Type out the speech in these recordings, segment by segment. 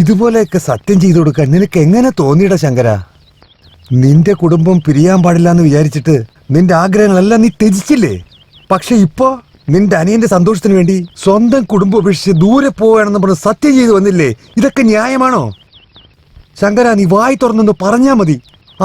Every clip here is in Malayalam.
ഇതുപോലെയൊക്കെ സത്യം ചെയ്തു കൊടുക്കാൻ നിനക്ക് എങ്ങനെ തോന്നിയിട ശങ്കര? നിന്റെ കുടുംബം പിരിയാൻ പാടില്ല എന്ന് വിചാരിച്ചിട്ട് നിന്റെ ആഗ്രഹങ്ങളെല്ലാം നീ ത്യജിച്ചില്ലേ? പക്ഷെ ഇപ്പോ നിന്റെ അനിയന്റെ സന്തോഷത്തിന് വേണ്ടി സ്വന്തം കുടുംബം ഉപേക്ഷിച്ച് ദൂരെ പോവുകയാണെന്ന് പറഞ്ഞ് സത്യം ചെയ്തു വന്നില്ലേ? ഇതൊക്കെ ന്യായമാണോ? ശങ്കര നീ വായി തുറന്നൊന്ന് പറഞ്ഞാ മതി.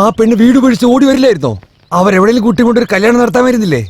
ആ പെണ്ണ് വീട് പിടിച്ച് ഓടി വരില്ലായിരുന്നോ? അവരെവിടെയും കൂട്ടിക്കൊണ്ട് ഒരു കല്യാണം നടത്താൻ വരുന്നില്ലേ?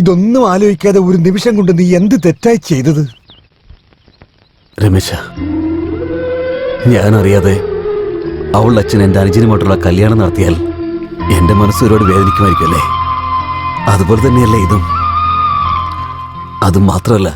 ഇതൊന്നും ആലോചിക്കാതെ ഒരു നിമിഷം കൊണ്ട് നീ എന്ത് തെറ്റായി ചെയ്തത്? രമേശ ഞാനറിയാതെ അവൾ അച്ഛൻ എന്റെ അനുജനുമായിട്ടുള്ള കല്യാണം നടത്തിയാൽ എന്റെ മനസ്സ് ഒരുപാട് വേദനിക്കുമായിരിക്കുമല്ലേ? അതുപോലെ തന്നെയല്ലേ ഇതും. അതും മാത്രമല്ല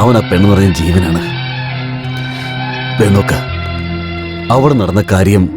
അവൻ ആ പെണ്ണ് പറഞ്ഞ ജീവനാണ്. പെണ്ണൊക്ക അവിടെ നടന്ന കാര്യം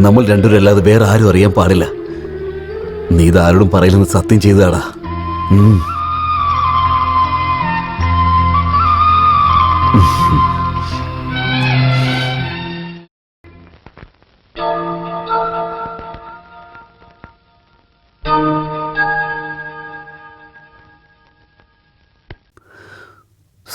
നമ്മൾ രണ്ടുപേരും അല്ലാതെ വേറെ ആരും അറിയാൻ പാടില്ല. നീ ഇത് ആരോടും പറയില്ലെന്ന് സത്യം ചെയ്തതാടാ. ഉം.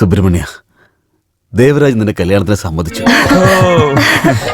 സുബ്രഹ്മണ്യ ദേവരാജ് നിന്റെ കല്യാണത്തിന് സമ്മതിച്ചു.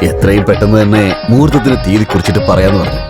എത്രയും പെട്ടെന്ന് തന്നെ മുഹൂർത്തത്തിന് തീയതി കുറിച്ചിട്ട് പറയാന്ന് പറഞ്ഞു.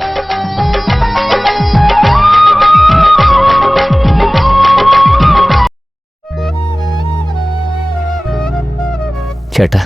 ചേട്ടാ.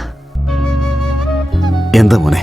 എന്താ മോനെ?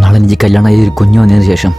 നാളെ എനിക്ക് കല്യാണമായി ഒരു കുഞ്ഞു വന്നതിന് ശേഷം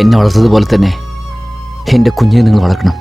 എന്നെ വളർത്തതുപോലെ തന്നെ എന്റെ കുഞ്ഞിനെ നിങ്ങൾ വളർക്കണം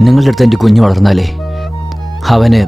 നിങ്ങളുടെ അടുത്ത് എന്റെ കുഞ്ഞ് വളർന്നാലേ അവന്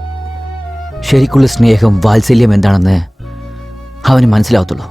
ശരിക്കുള്ള സ്നേഹം വാത്സല്യം എന്താണെന്ന് അവന് മനസ്സിലാവത്തുള്ളൂ.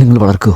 നിങ്ങൾ വളർക്കൂ.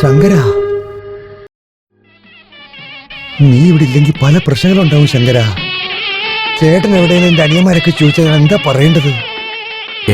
ശങ്കര. നീ ഇവിടെ ഇല്ലെങ്കിൽ പല പ്രശ്നങ്ങളുണ്ടാവും ശങ്കര. ചേട്ടൻ എവിടെയാണ് എന്റെ അനിയന്മാരൊക്കെ ചോദിച്ചാൽ എന്താ പറയേണ്ടത്?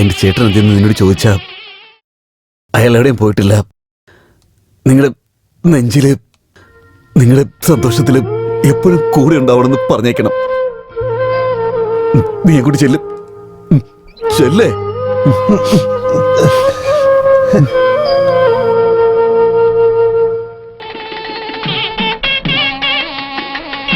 എന്റെ ചേട്ടൻ എന്തെന്ന് നിന്നോട് ചോദിച്ചാ അയാൾ എവിടെയും പോയിട്ടില്ല. നിങ്ങളുടെ നെഞ്ചിൽ നിങ്ങളുടെ സന്തോഷത്തിൽ എപ്പോഴും കൂടെ ഉണ്ടാവണമെന്ന് പറഞ്ഞേക്കണം. നീ കൂടി ചെല്ലും. ചെല്ലേ?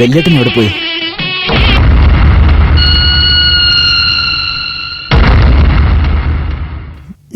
വെല്ലേട്ടൻ എവിടെ പോയി?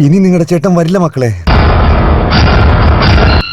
ഇനി നിങ്ങളുടെ ചേട്ടൻ വരില്ല മക്കളെ.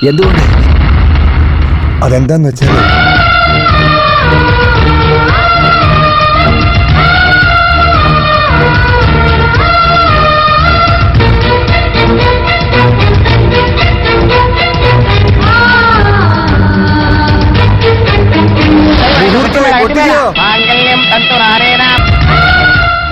എന്തുകൊണ്ട്? അതെന്താന്ന് വെച്ചാൽ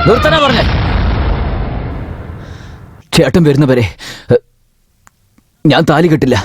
നിർത്തനാ പറഞ്ഞ. ചേട്ടൻ വരുന്നവരെ ഞാൻ താലി കെട്ടില്ല.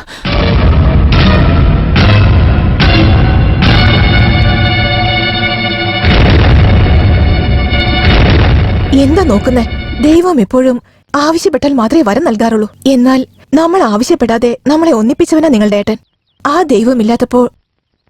എന്താ നോക്കുന്നേ? ദൈവം എപ്പോഴും ആവശ്യപ്പെട്ടാൽ മാത്രമേ വരം നൽകാറുള്ളൂ. എന്നാൽ നമ്മൾ ആവശ്യപ്പെടാതെ നമ്മളെ ഒന്നിപ്പിച്ചവനാ നിങ്ങളുടെ ഏട്ടൻ. ആ ദൈവമില്ലാത്തപ്പോൾ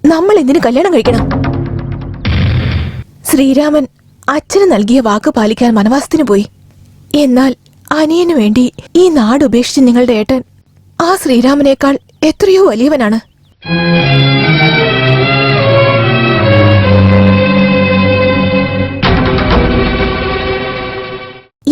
നമ്മൾ എന്തിനു കല്യാണം കഴിക്കണം? ശ്രീരാമൻ അച്ഛന് നൽകിയ വാക്ക് പാലിക്കാൻ വനവാസത്തിന് പോയി. എന്നാൽ അനിയനു വേണ്ടി ഈ നാട് ഉപേക്ഷിച്ച് നിങ്ങളുടെ ഏട്ടൻ ആ ശ്രീരാമനേക്കാൾ എത്രയോ വലിയവനാണ്.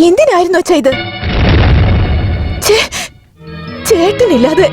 എന്തിനായിരുന്നു അച്ഛ ഇത്? ചേട്ടനില്ലാതെ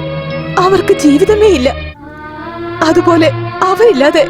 അവർക്ക് ജീവിതമേ ഇല്ല. അതുപോലെ അവരില്ലാതെ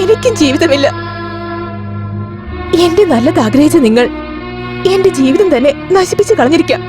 എനിക്കും ജീവിതമില്ല. എന്റെ നല്ലത് ആഗ്രഹിച്ച നിങ്ങൾ എന്റെ ജീവിതം തന്നെ നശിപ്പിച്ചു കളഞ്ഞിരിക്കാം.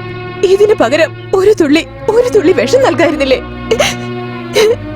ഇതിനു പകരം ഒരു തുള്ളി ഒരു തുള്ളി വിഷം നൽകായിരുന്നില്ലേ?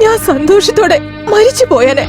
ഞാൻ സന്തോഷത്തോടെ മരിച്ചു പോയാനെ.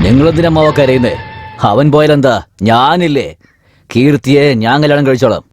നിങ്ങളെന്തിനമ്മാവ കരയുന്നേ? അവൻ പോയാലെന്താ? ഞാനില്ലേ. കീർത്തിയെ ഞാൻ കല്യാണം കഴിച്ചോളാം.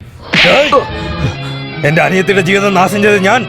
എന്റെ അനിയത്തിന്റെ ജീവിതം നാശം ചെയ്ത് ഞാൻ.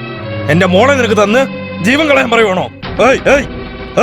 എന്റെ മോളെ നിനക്ക് തന്ന് ജീവൻ കളയാൻ പറയുവാണോ? ഏയ് ഏയ്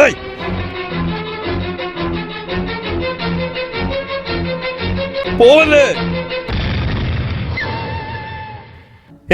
ഏയ്. പോവല്ലേ?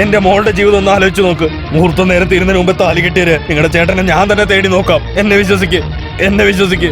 എന്റെ മോളുടെ ജീവിതം ഒന്ന് ആലോചിച്ച് നോക്ക്. മുഹൂർത്തം നേരത്തെ ഇരുന്നതിന് മുമ്പ് താലി കിട്ടിയത് നിങ്ങളുടെ ചേട്ടനെ ഞാൻ തന്നെ തേടി നോക്കാം. എന്നെ വിശ്വസിക്ക് എന്നെ വിശ്വസിക്ക്.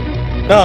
ആ.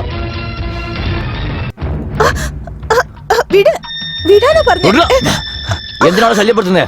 വിട വിടാനാ പറഞ്ഞു. തൊടില്ല. എന്തിനാണ് ശല്യപ്പെടുത്തുന്നേ?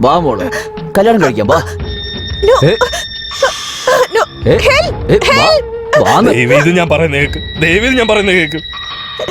വാ മോൾ. കല്യാണം കഴിക്കാം വാ. No. No No. ഏ? Help. ഏ, വാ. വാന്ന്. ദൈവം ഇത് ഞാൻ പറയുന്നത് കേക്ക് ദൈവം ഇത് ഞാൻ പറയുന്നത് കേക്ക്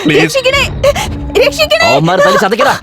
പ്ലീസ് രക്ഷിക്കണേ രക്ഷിക്കണേ അവന്മാരെ തല്ലി ചതക്കടാ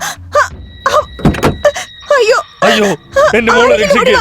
അയ്യോ അയ്യോ എന്റെ മോളെ ആരെങ്കിലും രക്ഷിക്ക്.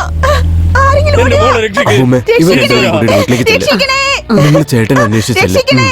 ആരെങ്കിലും എന്റെ. മോളെ രക്ഷിക്ക് രക്ഷിക്കണേ. രണ്ടുപേരും കൂടി വീട്ടിലേക്ക് ചെല്ല്. രക്ഷിക്കണേ. നിങ്ങൾ ചേട്ടനെ അന്വേഷിച്ചല്ലേ രക്ഷിക്കണേ.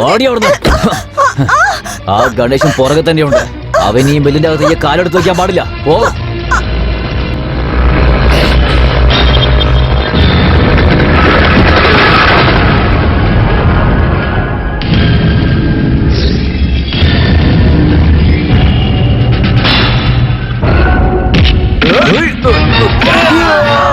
ഓടി അവിടുന്ന്. ആ ഗണേശൻ പുറകെ തന്നെയുണ്ട്. അവൻ ഈ ബെല്ലിന്റെ അകത്ത് ഈ കാലെടുത്ത് വയ്ക്കാൻ പാടില്ല. ഓ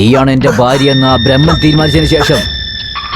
നീയാണ് എന്റെ ഭാര്യ എന്ന് ആ ബ്രഹ്മൻ തീരുമാനിച്ചതിന് ശേഷം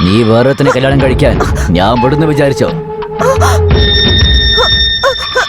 നീ വേറെ തന്നെ കല്യാണം കഴിക്കാൻ ഞാൻ വിടുന്ന് വിചാരിച്ചോ?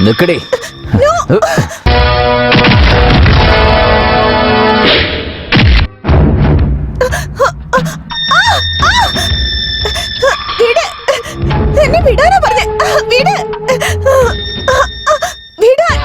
നിക്കടേ. വിടാനാ പറഞ്ഞേ. വിട്. വിടാൻ.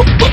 Oh!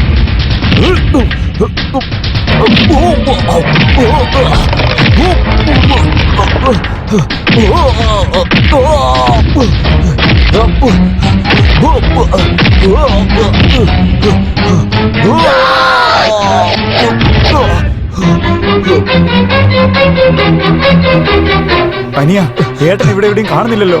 അനിയ ഏട്ടൻ ഇവിടെ എവിടെയും കാണുന്നില്ലല്ലോ.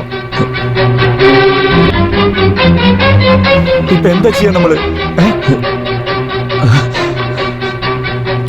ഇപ്പൊ എന്താ ചെയ്യാ നമ്മൾ?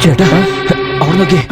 ചേട്ടാ അവിടെ നോക്കിയേ.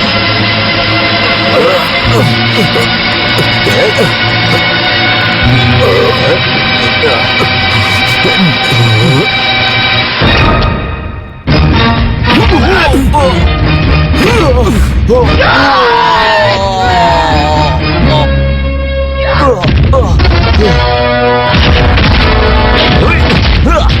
Oh!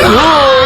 으아!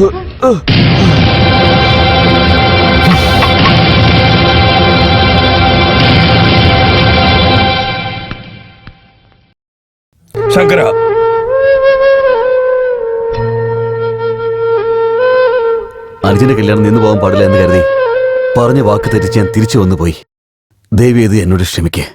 ശങ്കര. അനുജന്റെ കല്യാണം നിന്നു പോകാൻ പാടില്ല എന്ന് കരുതി പറഞ്ഞ വാക്ക് തെറ്റിച്ച് ഞാൻ തിരിച്ചു വന്നു പോയി ദേവി ഇത് എന്നോട് ക്ഷമിക്കേ.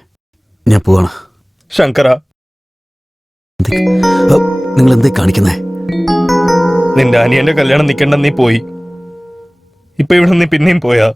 ഞാൻ പോവാണ്. ശങ്കര. നിങ്ങൾ എന്തേ കാണിക്കുന്നേ? നിന്റെ അനിയന്റെ കല്യാണം നിൽക്കേണ്ട നീ പോയി. ഇപ്പൊ ഇവിടെ നീ പിന്നെയും പോയാ?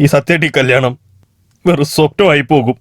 ഈ സത്യട്ടി കല്യാണം വെറും സ്വപ്നമായി പോകും.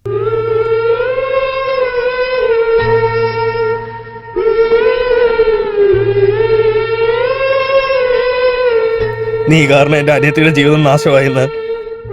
നീ കാരണം എന്റെ അനിയത്തിയുടെ ജീവിതം നാശമായെന്ന്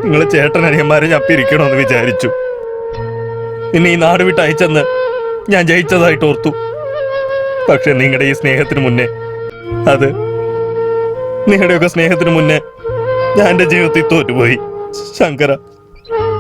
നിങ്ങൾ ചേട്ടൻ അനിയന്മാരെ ചപ്പിരിക്കണമെന്ന് വിചാരിച്ചു. നിന്നെ ഈ നാട് വിട്ട് അയച്ചെന്ന് ഞാൻ ജയിച്ചതായിട്ട് ഓർത്തു. പക്ഷെ നിങ്ങളുടെ ഈ സ്നേഹത്തിന് മുന്നേ അത് നിങ്ങളുടെയൊക്കെ സ്നേഹത്തിന് മുന്നേ ഞാൻ എന്റെ ജീവിതത്തിൽ തോറ്റുപോയി. ശങ്കര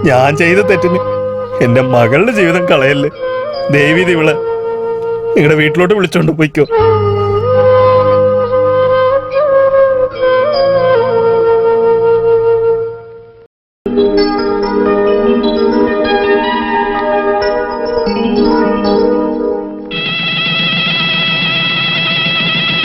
ഞാൻ ചെയ്ത തെറ്റിന് എന്റെ മകളുടെ ജീവിതം കളയല്ലേ? ദേവി ദിവളെ നിങ്ങളുടെ വീട്ടിലോട്ട് വിളിച്ചോണ്ട് പോയിക്കോ.